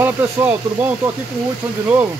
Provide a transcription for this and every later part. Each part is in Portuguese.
Fala pessoal, tudo bom? Estou aqui com o Hudson de novo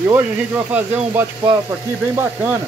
e hoje a gente vai fazer um bate-papo aqui bem bacana.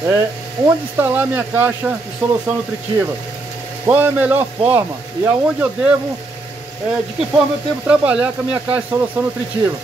É, onde instalar minha caixa de solução nutritiva? Qual é a melhor forma? E aonde eu devo, é, de que forma eu devo trabalhar com a minha caixa de solução nutritiva?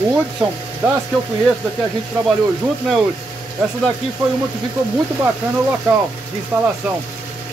O Hudson, das que eu conheço, daqui a gente trabalhou junto, né Hudson? Essa daqui foi uma que ficou muito bacana no local de instalação.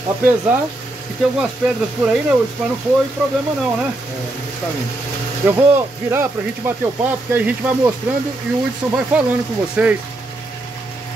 Apesar de ter algumas pedras por aí, né Hudson? Mas não foi problema não, né? É, justamente. Eu vou virar para a gente bater o papo, que aí a gente vai mostrando e o Hudson vai falando com vocês.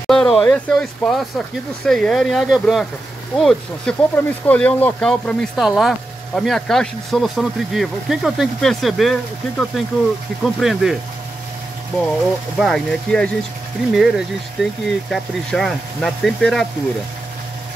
Galera, ó, esse é o espaço aqui do CIER em Águia Branca. Hudson, se for para me escolher um local para me instalar a minha caixa de solução nutritiva, o que, que eu tenho que perceber, o que, que eu tenho que, que compreender? Bom, Wagner, aqui a gente, primeiro a gente tem que caprichar na temperatura.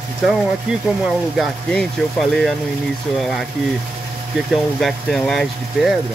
Então aqui como é um lugar quente, eu falei no início aqui que é um lugar que tem laje de pedra,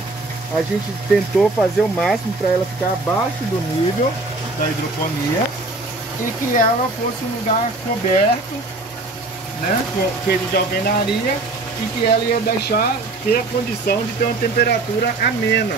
a gente tentou fazer o máximo para ela ficar abaixo do nível da hidroponia e que ela fosse um lugar coberto, né, feito de alvenaria e que ela ia deixar ter a condição de ter uma temperatura amena,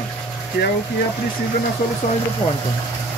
que é o que é preciso na solução hidropônica.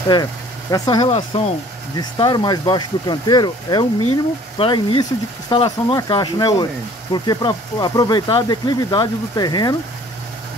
É, essa relação de estar mais baixo do canteiro é o mínimo para início de instalação numa caixa, Justamente. né, hoje? Porque para aproveitar a declividade do terreno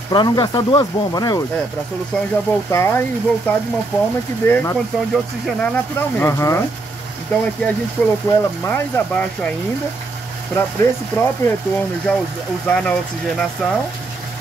para não gastar duas bombas, né, hoje? É, para a solução já voltar e voltar de uma forma que dê Na... condição de oxigenar naturalmente, uhum. né? Então aqui a gente colocou ela mais abaixo ainda, para esse próprio retorno já usar na oxigenação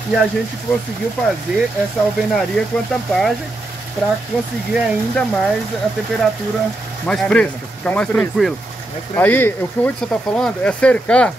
e a gente conseguiu fazer essa alvenaria com a tampagem para conseguir ainda mais a temperatura mais fresca, ficar mais, mais tranquilo. mais, tranquilo. Aí, o que o Hudson está falando é cercar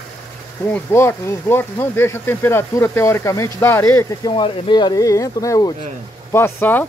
com os blocos. Os blocos não deixam a temperatura, teoricamente, da areia, que aqui é, uma, meio areia, né, Hudson? É. Passar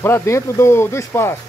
para dentro do, do espaço.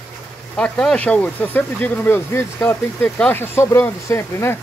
A caixa, Hudson, eu sempre digo nos meus vídeos que ela tem que ter caixa sobrando sempre, né?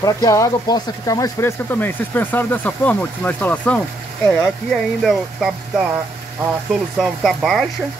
Para que a água possa ficar mais fresca também. Vocês pensaram dessa forma, Hudson, na instalação? É, aqui ainda tá, tá a solução está baixa,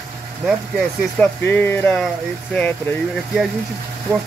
né? Porque é sexta-feira, etc. E aqui a gente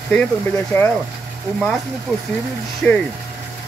tenta deixar ela o máximo possível de cheio.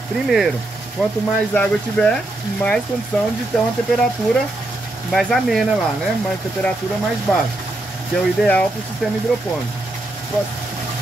Primeiro, quanto mais água tiver, mais condição de ter uma temperatura mais amena lá, né? Mais temperatura mais baixa, que é o ideal para o sistema hidropônico.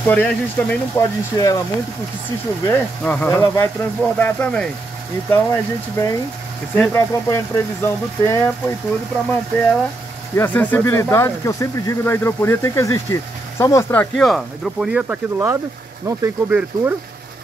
Porém, a gente também não pode encher ela muito, porque se chover, uhum. ela vai transbordar também. Então a gente vem sempre acompanhando previsão do tempo e tudo para manter ela. E a sensibilidade que eu sempre digo da hidroponia tem que existir. Só mostrar aqui, ó, a hidroponia está aqui do lado, não tem cobertura.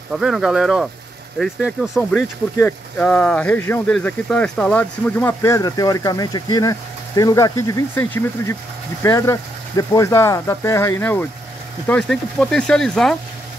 Tá vendo, galera, ó? Eles têm aqui um sombrite porque a região deles aqui está instalada em cima de uma pedra, teoricamente aqui, né? Tem lugar aqui de 20 centímetros de, de pedra depois da, da terra aí, né, Wood? Então eles têm que potencializar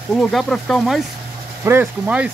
o lugar para ficar o mais fresco, mais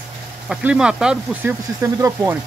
aclimatado possível para o sistema hidropônico.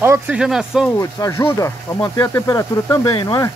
A oxigenação, Hudson, ajuda a manter a temperatura também, não é?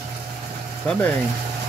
Também.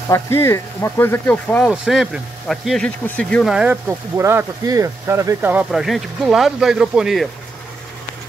Aqui, uma coisa que eu falo sempre, aqui a gente conseguiu na época, o buraco aqui, o cara veio cavar pra gente, do lado da hidroponia.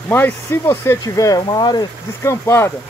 Mas se você tiver uma área descampada,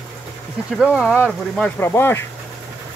e se tiver uma árvore mais para baixo,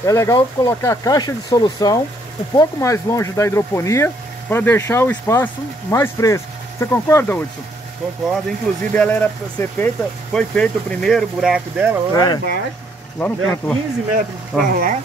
é legal colocar a caixa de solução um pouco mais longe da hidroponia para deixar o espaço mais fresco. Você concorda, Hudson? Concordo. Inclusive ela era para ser feita, foi feito o primeiro buraco dela lá é. embaixo. Lá no canto. 15 metros para ah. lá.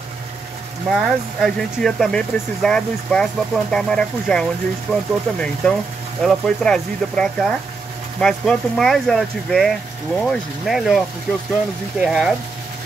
Mas a gente ia também precisar do espaço para plantar maracujá, onde a gente plantou também. Então ela foi trazida para cá. Mas quanto mais ela tiver longe, melhor, porque os canos enterrados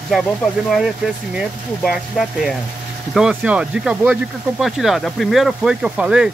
já vão fazendo um arrefecimento por baixo da terra. Então assim, ó, dica boa, dica compartilhada. A primeira foi que eu falei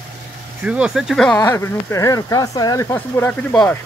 se você tiver uma árvore no terreno, caça ela e faça um buraco de baixo.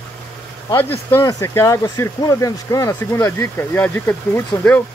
A distância que a água circula dentro dos canos, a segunda dica, e a dica que o Hudson deu,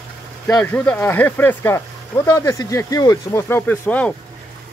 que ajuda a refrescar. Vou dar uma descidinha aqui, Hudson, mostrar o pessoal,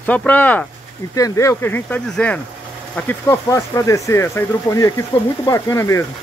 só para entender o que a gente está dizendo. Aqui ficou fácil para descer, essa hidroponia aqui ficou muito bacana mesmo.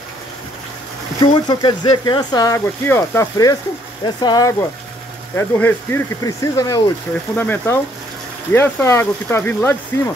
O que o Hudson quer dizer é que essa água aqui, ó, tá fresca, essa água é do respiro, que precisa, né, Hudson? É fundamental. E essa água que está vindo lá de cima,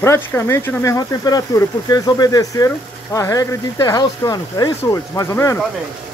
praticamente na mesma temperatura, porque eles obedeceram a regra de enterrar os canos. É isso, Hudson, mais ou menos? Exatamente.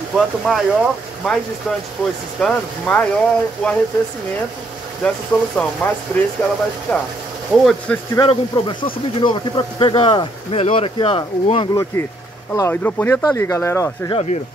E quanto maior, mais distante for esses canos, maior o arrefecimento dessa solução, mais fresca ela vai ficar. Ô, Hudson, se tiver algum problema, deixa eu subir de novo aqui para pegar melhor aqui a, o ângulo aqui. Olha lá, a hidroponia tá ali, galera, ó, vocês já viram.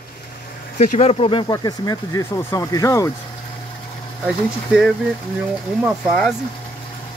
Vocês tiveram problema com aquecimento de solução aqui já, Hudson? A gente teve uma fase,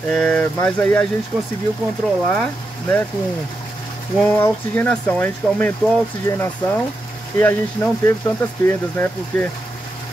é, mas aí a gente conseguiu controlar né, com, com a oxigenação. A gente aumentou a oxigenação e a gente não teve tantas perdas, né? Porque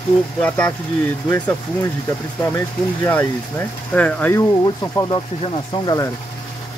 o ataque de doença fúngica, principalmente fungo de raiz, né? É, aí o Hudson fala da oxigenação, galera.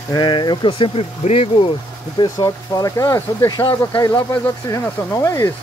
É, é o que eu sempre brigo com o pessoal que fala que ah, se eu deixar a água cair lá faz oxigenação. Não é isso.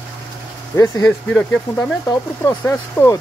Esse respiro aqui é fundamental para o processo todo.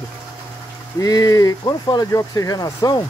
E quando fala de oxigenação,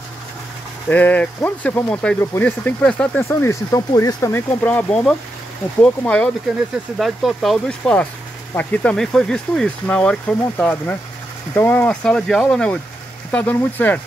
é, quando você for montar hidroponia, você tem que prestar atenção nisso. Então, por isso também comprar uma bomba um pouco maior do que a necessidade total do espaço. Aqui também foi visto isso na hora que foi montado, né? Então é uma sala de aula, né, Wood? Que tá dando muito certo.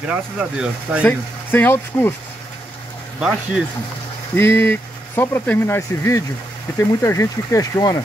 Graças a Deus, tá sem, indo. Sem altos custos. Baixíssimo. E só para terminar esse vídeo, que tem muita gente que questiona,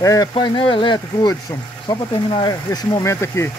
é, painel elétrico, Hudson, só para terminar esse momento aqui.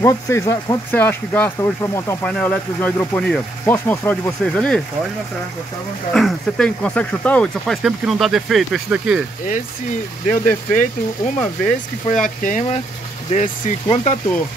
Quanto, vocês, quanto você acha que gasta hoje para montar um painel elétrico de uma hidroponia? Posso mostrar o de vocês ali? Pode mostrar, gostar à vontade. Você tem, consegue chutar, Hudson? Faz tempo que não dá defeito esse daqui? Esse deu defeito uma vez, que foi a queima desse contator.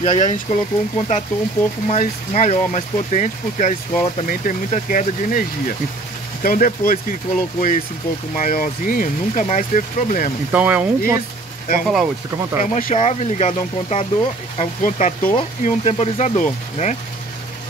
E aí a gente colocou um contator um pouco mais maior, mais potente, porque a escola também tem muita queda de energia. Então depois que colocou esse um pouco maiorzinho, nunca mais teve problema. Então é um... Isso, Pode é falar fica à vontade. É uma chave ligada a um contador, a um contator e um temporizador, né?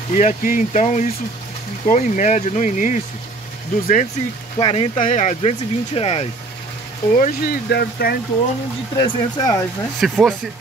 E aqui então isso ficou em média no início 240 reais, 220 reais. Hoje deve estar em torno de 300 reais, né? Se fosse,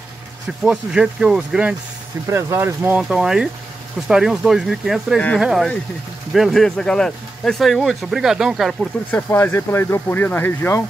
se fosse do jeito que os grandes empresários montam aí, custaria uns 2.500, 3.000 é, reais. Beleza, galera. É isso aí, Hudson. Obrigadão, cara, por tudo que você faz aí pela hidroponia na região.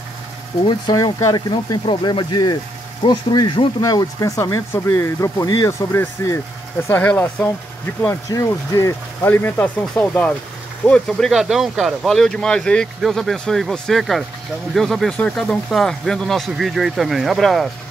O Hudson é um cara que não tem problema de construir junto, né, o pensamento sobre hidroponia, sobre esse, essa relação de plantios, de alimentação saudável. Hudson, obrigadão, cara. Valeu demais aí. Que Deus abençoe você, cara. Que Deus abençoe cada um que tá vendo o nosso vídeo aí também. Abraço.